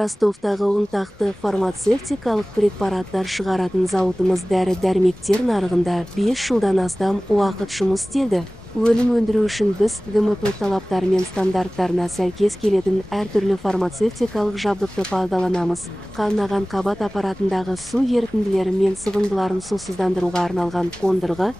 ростовтағы ұнтақты фармацевтикалық препараттар шығаратын зауытымыз дәрі-дәрмектер нарығында 5 жылдан астам уақыт жұмыс істеді. Өнім өндіру үшін біз гмп талаптары мен стандарттарына сәйкес келетін әртүрлі фармацевтикалық жабдықты пайдаланамыз. Қанаған қабат аппаратындағы су ерітінділері мен сығындыларын сусыздандыруға арналған қондырғы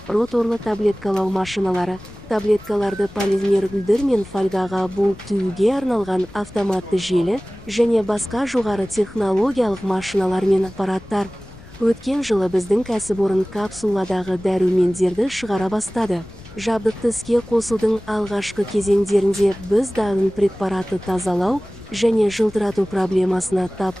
роторлы таблеткалау машиналары таблеткаларды полимер гүлдер мен фольгаға буып түюге арналған автоматты желі және басқа жоғары технологиялық машиналар мен аппараттар. Өткен жылы біздің кәсіпорын капсуладағы дәрумендерді шығара бастады. Жабдықты іске қосудың алғашқы кезеңдерінде біз дарын препаратты тазалау және жылтырату проблемасына тап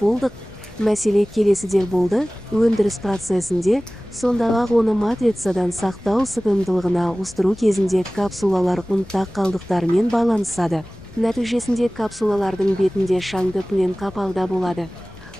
болдық. Мәселе келесідей болды. Өндіріс процесінде сондай-ақ оны матрицадан сақтау сыйымдылығына ауыстыру кезінде капсулалар ұнтақ қалдықтарымен байланысады. Нәтижесінде капсулалардың бетінде шаңды плен қапалда болады.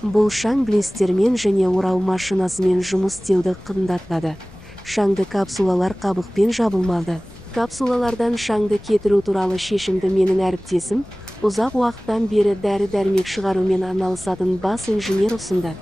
Бұл шаң блестермен және орау машинасымен жұмыс істеуді қиындатады шаңды капсулалар қабықпен жабылмады. Капсулалардан шаңды кетіру туралы шешімді менің әріптесім ұзақ уақыттан бері дәрі-дәрмек шығарумен айналысатын бас инженер ұсынды.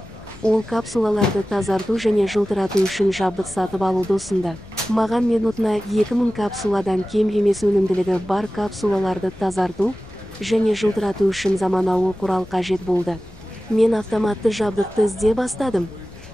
Ол капсулаларды тазарту және жылтырату үшін жабдық сатып алуды ұсынды. Маған минутына 2000 капсуладан кем емес өнімділігі бар капсулаларды тазарту және жылтырату үшін заманауи құрал қажет болды. Мен автоматты жабдықты ізде бастадым.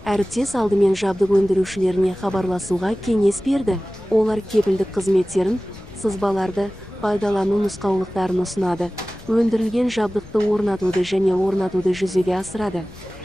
Әріптес алдымен жабдық өндірушілеріне хабарласуға кеңес берді. Олар кепілдік қызметтерін сызбаларды пайдалану нұсқаулықтарын ұсынады. Өндірілген жабдықты орнатуды және орнатуды жүзеге асырады.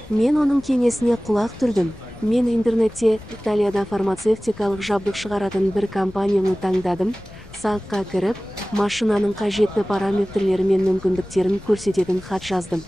Мен оның кеңесіне құлақ түрдім. Мен интернетте италияда фармацевтикалық жабдық шығаратын бір компанияны таңдадым. Сайтқа кіріп машинаның қажетті параметрлері мен мүмкіндіктерін көрсететін хат жаздым.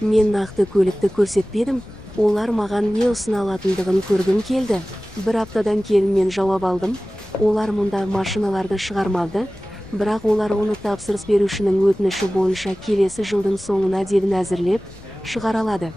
Мен нақты көлікті көрсетпедім. Олар маған не ұсына алатындығын көргім келді. Бір аптадан кейін мен жауап алдым. Олар мұнда машиналарды шығармады. Бірақ олар оны тапсырыс берушінің өтініші бойынша келесі жылдың соңына дейін әзірлеп шығара алады.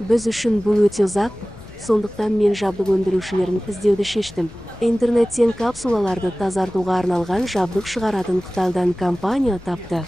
Біз үшін бұл өте ұзақ. Сондықтан мен жабдық өндірушілерін іздеуді шештім. Интернеттен капсулаларды тазартуға арналған жабдық шығаратын қытайдан компания тапты.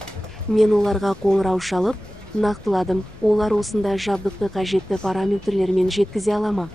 Мен оларға қоңырау шалып нақтыладым олар осындай жабдықты қажетті параметрлермен жеткізе ала ма?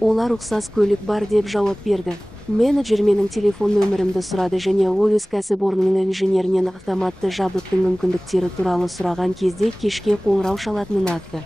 Олар ұқсас көлік бар деп жауап берді. Менеджер менің телефон нөмірімді сұрады және ол өз кәсіпорнының инженерінен автоматты жабдықтың мүмкіндіктері туралы сұраған кезде кешке қоңырау шалатынын айтты.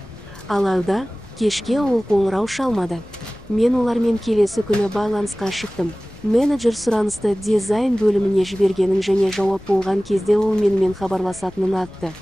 Алайда кешке ол қоңырау шалмады. Мен олармен келесі күні байланысқа шықтым. Менеджер сұранысты дизайн бөліміне жібергенін және жауап болған кезде ол менімен хабарласатынын айтты.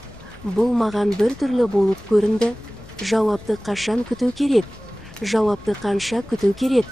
Бұл маған бір түрлі болып көрінді. Жауапты қашан күту керек? Жауапты қанша күту керек?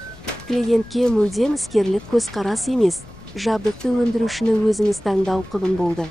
Клиентке мүлдем іскерлік көзқарас емес. Жабдықты өндірушіні өзіңіз таңдау қиын болды.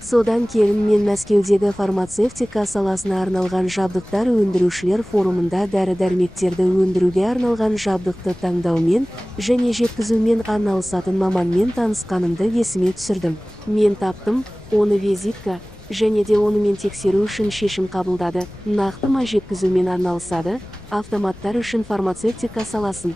Содан кейін мен мәскеудегі фармацевтика саласына арналған жабдықтар өндірушілер форумында дәрі-дәрмектерді өндіруге арналған жабдықты таңдаумен және жеткізумен айналысатын маманмен танысқанымды есіме түсірдім. Мен таптым. Оны визитка. Және де онымен тексеру үшін шешім қабылдады. Нақты ма жеткізумен айналысады автоматтар үшін фармацевтика саласын.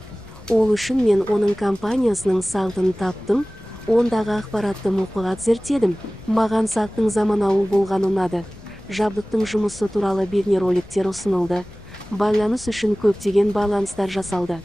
Ол үшін мен оның компаниясының салтын таптым ондағы ақпаратты мұқият зерттедім. Маған сайттың заманауи болғаны ұнады. Жабдықтың жұмысы туралы бейнероликтер ұсынылды. Байланыс үшін көптеген байланыстар жасалды.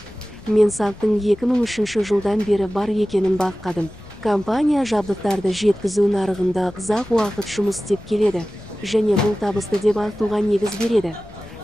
Мен сайттың 2003 жылдан бері бар екенін байқадым. Компания жабдықтарды жеткізу нарығында ұзақ уақыт жұмыс істеп келеді және бұл табысты деп айтуға негіз береді.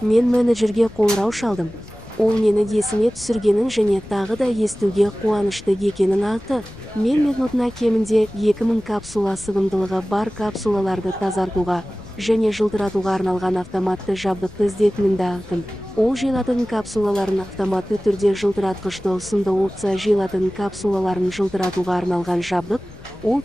Мен менеджерге қоңырау шалдым. Ол мені есіме түсіргенін және тағы да естуге қуанышты екенін айтты. Мен минутына кемінде 2000 капсула сығымдылығы бар капсулаларды тазартуға және жылтыратуға арналған автоматты жабдықты іздейтінімді айттым. Ол жиылатын капсулаларын автоматты түрде жылтыратқышты ұсынды опция жиылатын капсулаларын жылтыратуға арналған жабдық ол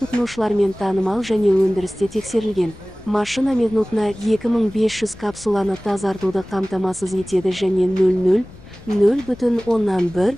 тұтынушылармен танымал және өндірісте тексерілген. Машина минутына 2500 капсуланы тазартуды қамтамасыз етеді және 00 0 бүтін оннан бір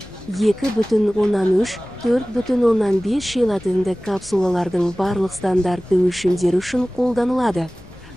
екі бүтін оннан үш төрт бүтін оннан бес жиылатынды капсулалардың барлық стандартты өлшемдері үшін қолданылады.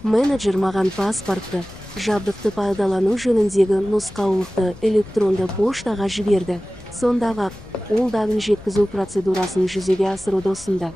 Менеджер маған паспортты жабдықты пайдалану жөніндегі нұсқаулықты электронды поштаға жіберді. Сондағы ол дағын жеткізу процедурасын жүзеге асыруды ұсынды.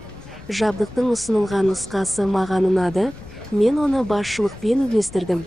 Жабдықтың ұсынылған нұсқасы маған ұнады мен оны басшылықпен үйлестірдім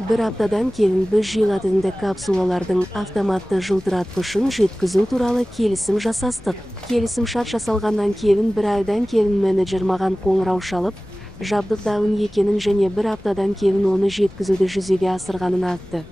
бір аптадан кейін біз желатинді капсулалардың автоматты жылтыратқышын жеткізу туралы келісім жасастық. Келісімшарт жасалғаннан кейін бір айдан кейін менеджер маған қоңырау шалып жабдық дайын екенін және бір аптадан кейін оны жеткізуді жүзеге асырғанын айтты.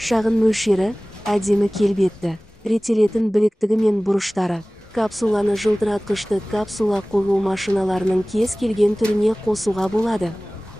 Шағын мөлшері әдемі келбетті реттелетін біліктігі мен бұрыштары. Капсуланы жылтыратқышты капсула қою машиналарының кез келген түріне қосуға болады.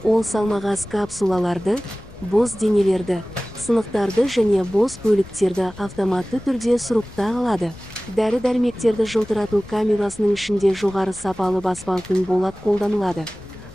Ол салмақ аз капсулаларды бос денелерді сынықтарды және бос бөліктерді автоматты түрде сұрыптай алады. Дәрі-дәрмектерді жылтырату камерасының ішінде жоғары сапалы баспалтын болат қолданылады.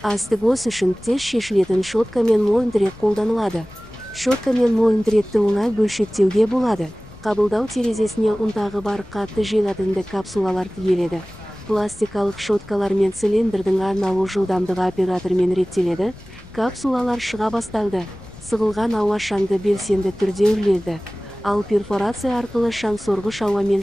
Астығос үшін тез шешілетін щеткамен мойындірек қолданылады. Щеткамен мойындіретті оңай бөлшектеуге болады. Қабылдау терезесіне ұнтағы бар қатты желатинді капсулалар тиеледі. Пластикалық щеткалар мен цилиндрдің арналу жылдамдығы оператормен реттеледі. Капсулалар шыға басталды. Сығылған ауа шаңды белсенді түрде үрледі ал перфорация арқылы шаң сорғыш ауамен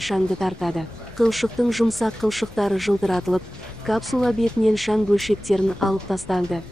шаңды тартады. Қылшықтың жұмсақ қылшықтары жылтыратылып капсула бетінен шаң бөлшектерін алып тасталды.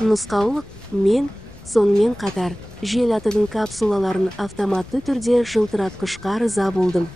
Нұсқаулық мен сонымен қатар желатының капсулаларын автоматты түрде жылтыратқышқа риза болдым.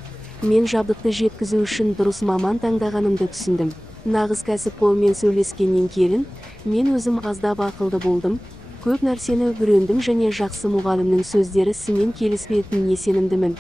Мен жабдықты жеткізу үшін дұрыс маман таңдағанымды түсіндім. Нағыз кәсіпқоймен сөйлескеннен кейін мен өзім аздап ақылды болдым. Көп нәрсені үйрендім және жақсы мұғалімнің сөздері ісімен келіспейтініне сенімдімін.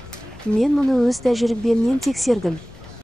Мен мұны өз тәжірибемнен тексердім.